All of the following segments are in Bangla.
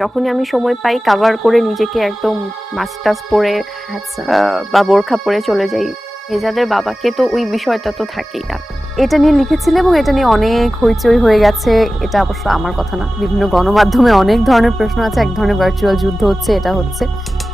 যখনই আমি সময় পাই কাভার করে নিজেকে একদম মাস্টার্স পরে আচ্ছা। আহ, বা বোরখা পরে চলে যাই। এজাদের বাবাকে তো ওই বিষয়টা তো থাকেই না। এটা নিয়ে লিখেছিলে এবং এটা নিয়ে অনেক হইচই হয়ে গেছে। এটা অবশ্য আমার কথা না। বিভিন্ন গণমাধ্যমে অনেক ধরনের প্রশ্ন আছে এক ধরনের ভার্চুয়াল যুদ্ধ হচ্ছে এটা হচ্ছে।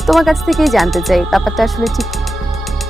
তোমার কাছ থেকেই জানতে চাই ব্যাপারটা আসলে ঠিক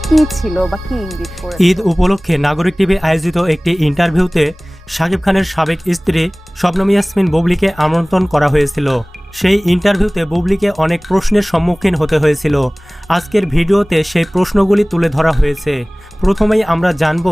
কি ছিল বা কি ইঙ্গিত করে ঈদ উপলক্ষে নাগরিক টিভি আয়োজিত একটি ইন্টারভিউতে শাকিব খানের সাবেক স্ত্রী শবনম ইয়াসমিন বুবলিকে আমন্ত্রণ করা হয়েছিল। সেই ইন্টারভিউতে বুবলিকে অনেক প্রশ্নের সম্মুখীন হতে হয়েছিল। আজকের ভিডিওতে সেই প্রশ্নগুলি তুলে ধরা হয়েছে। প্রথমেই আমরা জানব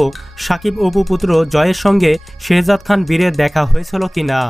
সাকিব অপু পুত্র জয়ের সঙ্গে শেহজাদ খান বীরের দেখা হয়েছিল কিনা।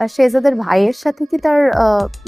আর শেহজাদের ভাইয়ের সাথে কি তার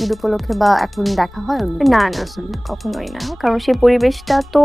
ঈদ উপলক্ষে বা এখন দেখা হয় না না না, কখনোই না। কারণ সেই পরিবেশটা তো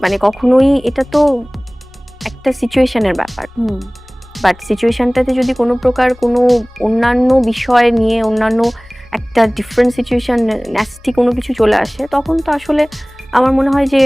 মানে কখনোই এটা তো একটা সিচুয়েশনের ব্যাপার। হুম। বাট সিচুয়েশনটাতে যদি কোনো প্রকার কোনো অন্যান্য বিষয় নিয়ে অন্যান্য একটা ডিফারেন্ট সিচুয়েশন ন্যাস্টি কোনো কিছু চলে আসে, তখন তো আসলে আমার মনে হয় যে,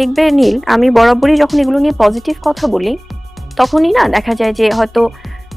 দেখবে নীল, আমি বরাবরই যখন এগুলো নিয়ে পজিটিভ কথা বলি, তখনই না দেখা যায় যে হয়তো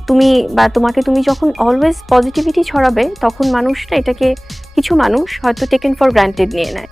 তুমি বা তোমাকে তুমি যখন অলওয়েজ পজিটিভিটি ছড়াবে, তখন মানুষটা এটাকে, কিছু মানুষ হয়তো টেকেন ফর গ্রান্টেড নিয়ে নেয়।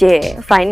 যে ফাইন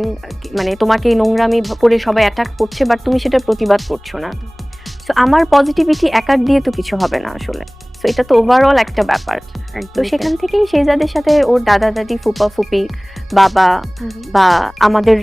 মানে তোমাকে নোংরামি করে সবাই অ্যাটাক করছে বাট তুমি সেটা প্রতিবাদ করছ না। তো আমার পজিটিভিটি একার দিয়ে তো কিছু হবে না আসলে। তো এটা তো ওভারঅল একটা ব্যাপার। তো সেখান থেকেই শেজাদের সাথে ওর দাদা দাদি ফুপা ফুপি বাবা বা আমাদের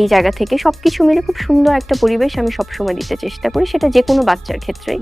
এই জায়গা থেকে সবকিছু মিলে খুব সুন্দর একটা পরিবেশ আমি সবসময় দিতে চেষ্টা করি। সেটা যে কোনো বাচ্চার ক্ষেত্রেই।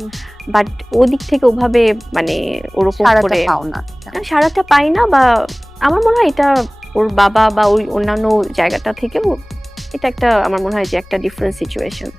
বাট ও দিক থেকে ওভাবে মানে ওরকম করে সারাটা পাই না বা আমার মনে হয় এটা ওর বাবা বা ওই অন্যান্য জায়গাটা থেকেও এটা একটা আমার মনে হয় যে একটা ডিফারেন্ট সিচুয়েশন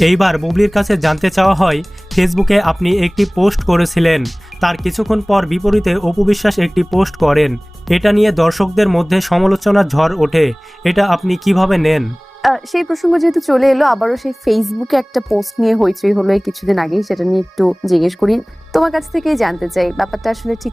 এইবার বুবলির কাছে জানতে চাওয়া হয় ফেসবুকে আপনি একটি পোস্ট করেছিলেন। তার কিছুক্ষণ পর বিপরীতে অপু বিশ্বাস একটি পোস্ট করেন। এটা নিয়ে দর্শকদের মধ্যে সমালোচনার ঝড় ওঠে। এটা আপনি কীভাবে নেন? আহ, সেই প্রসঙ্গ যেহেতু চলে এলো আবারও সেই ফেসবুকে একটা পোস্ট নিয়ে হইচই হলো এই কিছুদিন আগেই সেটা নিয়ে একটু জিজ্ঞেস করি। তোমার কাছ থেকেই জানতে চাই ব্যাপারটা আসলে ঠিক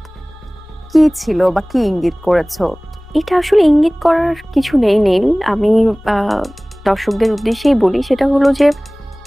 কি ছিল বা কি ইঙ্গিত করেছ? এটা আসলে ইঙ্গিত করার কিছু নেই নেই। আমি আহ, দর্শকদের উদ্দেশ্যেই বলি সেটা হলো যে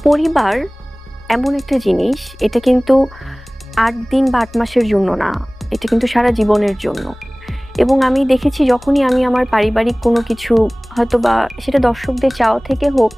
পরিবার এমন একটা জিনিস এটা কিন্তু আট দিন বা আট মাসের জন্য না এটা কিন্তু সারা জীবনের জন্য। এবং আমি দেখেছি যখনই আমি আমার পারিবারিক কোনো কিছু হয়তো বা সেটা দর্শকদের চাওয়া থেকে হোক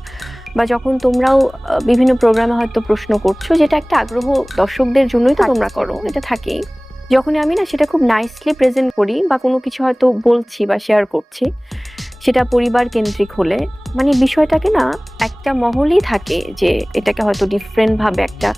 বা যখন তোমরাও বিভিন্ন প্রোগ্রামে হয়তো প্রশ্ন করছ যেটা একটা আগ্রহ দর্শকদের জন্যই তো তোমরা করো এটা থাকেই যখনই আমি না সেটা খুব নাইসলি প্রেজেন্ট করি বা কোনো কিছু হয়তো বলছি বা শেয়ার করছি সেটা পরিবার কেন্দ্রিক হলে মানে বিষয়টাকে না একটা মহলই থাকে যে এটাকে হয়তো ডিফারেন্ট ভাবে একটা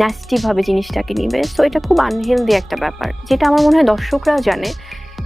ন্যাস্টি ভাবে জিনিসটাকে নিবে। সো এটা খুব আনহেলদি একটা ব্যাপার, যেটা আমার মনে হয় দর্শকরাও জানে।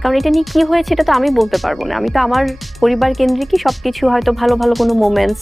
কারণ এটা নিয়ে কি হয়েছে এটা তো আমি বলতে পারব না। আমি তো আমার পরিবার কেন্দ্রিকই সব কিছু হয়তো ভালো ভালো কোনো মোমেন্টস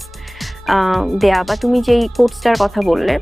দেয়া বা তুমি যেই কোর্সটার কথা বললে,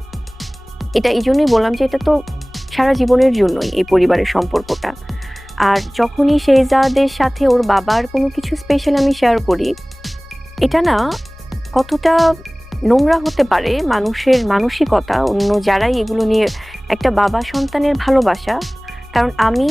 এটা এই জন্যই বললাম যে এটা তো সারা জীবনের জন্যই এই পরিবারের সম্পর্কটা। আর যখনই শেহজাদের সাথে ওর বাবার কোনো কিছু স্পেশাল আমি শেয়ার করি, এটা না কতটা নোংরা হতে পারে মানুষের মানসিকতা, অন্য যারাই এগুলো নিয়ে একটা বাবা সন্তানের ভালোবাসা। কারণ আমি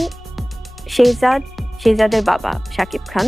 শেহজাদ, শেহজাদের বাবা শাকিব খান।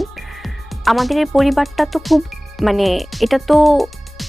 আমাদের এই পরিবারটা তো খুব মানে এটা তো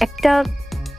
একটা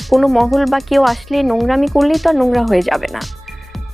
কোনো মহল বা কেউ আসলে নোংরামি করলেই তো আর নোংরা হয়ে যাবে না।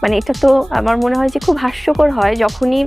মানে এটা তো আমার মনে হয় যে খুব হাস্যকর হয় যখনই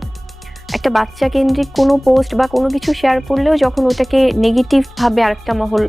একটা বাচ্চা কেন্দ্রিক কোনো পোস্ট বা কোনো কিছু শেয়ার করলেও যখন ওটাকে নেগেটিভভাবে আরেকটা মহল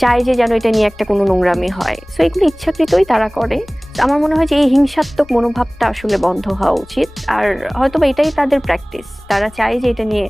চায় যে যেন এটা নিয়ে একটা কোনো নোংরামি হয়। সো এগুলো ইচ্ছাকৃতই তারা করে। তো আমার মনে হয় যে এই হিংসাত্মক মনোভাবটা আসলে বন্ধ হওয়া উচিত। আর হয়তো বা এটাই তাদের প্র্যাকটিস তারা চায় যে এটা নিয়ে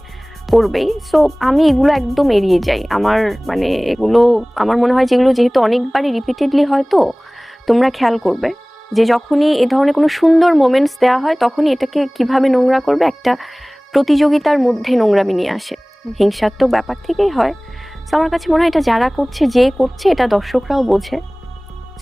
করবেই। সো আমি এগুলো একদম এড়িয়ে যাই। আমার মানে এগুলো, আমার মনে হয় যেগুলো যেহেতু অনেকবারই রিপিটেডলি হয়তো তোমরা খেয়াল করবে যে যখনই এ ধরনের কোনো সুন্দর মোমেন্টস দেওয়া হয়, তখনই এটাকে কীভাবে নোংরা করবে একটা প্রতিযোগিতার মধ্যে নোংরামি নিয়ে আসে। হিংসাত্মক ব্যাপার থেকেই হয়। সো আমার কাছে মনে হয় এটা যারা করছে যে করছে এটা দর্শকরাও বোঝে।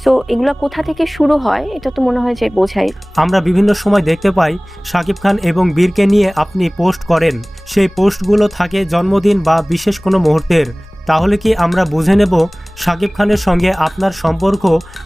সো এগুলো কোথা থেকে শুরু হয় এটা তো মনে হয় যে বোঝাই। আমরা বিভিন্ন সময় দেখতে পাই শাকিব খান এবং বীরকে নিয়ে আপনি পোস্ট করেন। সেই পোস্টগুলো থাকে জন্মদিন বা বিশেষ কোনো মুহূর্তের। তাহলে কি আমরা বুঝে নেব শাকিব খানের সঙ্গে আপনার সম্পর্ক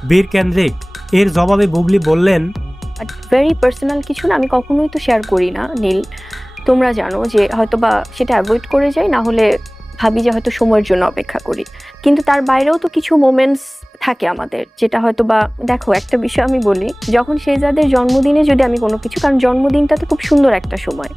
বীর কেন্দ্রিক এর জবাবে বুবলি বললেন ভেরি পার্সোনাল কিছু না আমি কখনোই তো শেয়ার করি না নীল। তোমরা জানো যে হয়তো বা সেটা অ্যাভয়েড করে যাই না হলে ভাবি যে হয়তো সময়ের জন্য অপেক্ষা করি। কিন্তু তার বাইরেও তো কিছু মোমেন্টস থাকে আমাদের, যেটা হয়তো বা দেখো একটা বিষয় আমি বলি, যখন শেহজাদের জন্মদিনে যদি আমি কোনো কিছু, কারণ জন্মদিনটা তো খুব সুন্দর একটা সময়।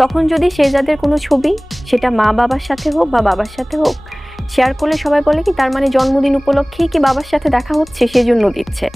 তখন যদি শেহজাদের কোনো ছবি, সেটা মা বাবার সাথে হোক বা বাবার সাথে হোক শেয়ার করলে সবাই বলে কি, তার মানে জন্মদিন উপলক্ষেই কি বাবার সাথে দেখা হচ্ছে, সেজন্য দিচ্ছে।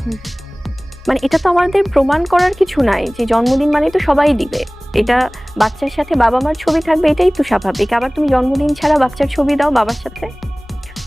মানে এটা তো আমাদের প্রমাণ করার কিছু নাই যে জন্মদিন মানে তো সবাই দিবে। এটা বাচ্চার সাথে বাবা মার ছবি থাকবে, এটাই তো স্বাভাবিক। আবার তুমি জন্মদিন ছাড়া বাচ্চার ছবি দাও বাবার সাথে।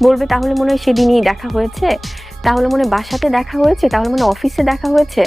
বলবে তাহলে মনে হয় সেদিনই দেখা হয়েছে। তাহলে মনে বাসাতে দেখা হয়েছে, তাহলে মনে অফিসে দেখা হয়েছে।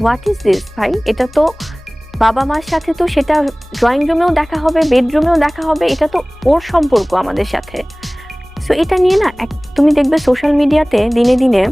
হোয়াট ইজ দিস ভাই? এটা তো বাবা মার সাথে তো সেটা ড্রয়িং রুমেও দেখা হবে বেডরুমেও দেখা হবে, এটা তো ওর সম্পর্ক আমাদের সাথে। সো এটা নিয়ে না এক তুমি দেখবে সোশ্যাল মিডিয়াতে দিনে দিনে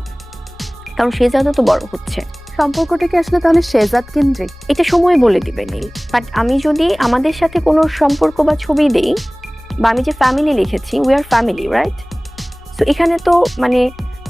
কারণ শেজাদও তো বড় হচ্ছে। সম্পর্কটা কি আসলে তাহলে শেজাদ কেন্দ্রিক? এটা সময় বলে দিবে নীল। বাট আমি যদি আমাদের সাথে কোনো সম্পর্ক বা ছবি দেই বা আমি যে ফ্যামিলি লিখেছি উই আর ফ্যামিলি রাইট তো এখানে তো মানে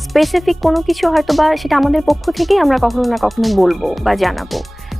স্পেসিফিক কোনো কিছু হয়তো বা সেটা আমাদের পক্ষ থেকেই আমরা কখনো না কখনো বলব বা জানাব।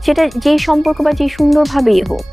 সেটা যেই সম্পর্ক বা যেই সুন্দরভাবেই হোক।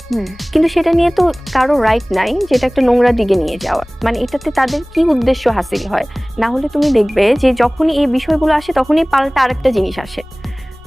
কিন্তু সেটা নিয়ে তো কারও রাইট নাই যেটা একটা নোংরা দিকে নিয়ে যাওয়া। মানে এটাতে তাদের কি উদ্দেশ্য হাসিল হয়? না হলে তুমি দেখবে যে যখনই এই বিষয়গুলো আসে তখনই পাল্টা আরেকটা জিনিস আসে।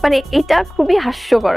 মানে এটা খুবই হাস্যকর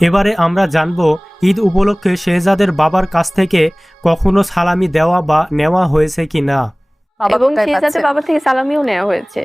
এবারে আমরা জানব ঈদ উপলক্ষে শেহজাদের বাবার কাছ থেকে কখনো সালামি দেওয়া বা নেওয়া হয়েছে কি না। বাবা এবং সে বাবা থেকে সালামিও নেওয়া হয়েছে।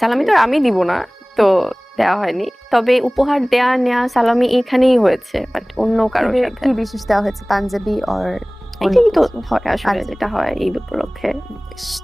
সালামি তো আর আমি দিব না তো দেওয়া হয়নি। তবে উপহার দেয়া নেওয়া সালামি এখানেই হয়েছে বাট অন্য কারোর কি- সাথে। কি বিশেষ দেওয়া হয়েছে পাঞ্জাবি অর এটাই তো হয় আসলে যেটা হয় ঈদ উপলক্ষে। বেশ,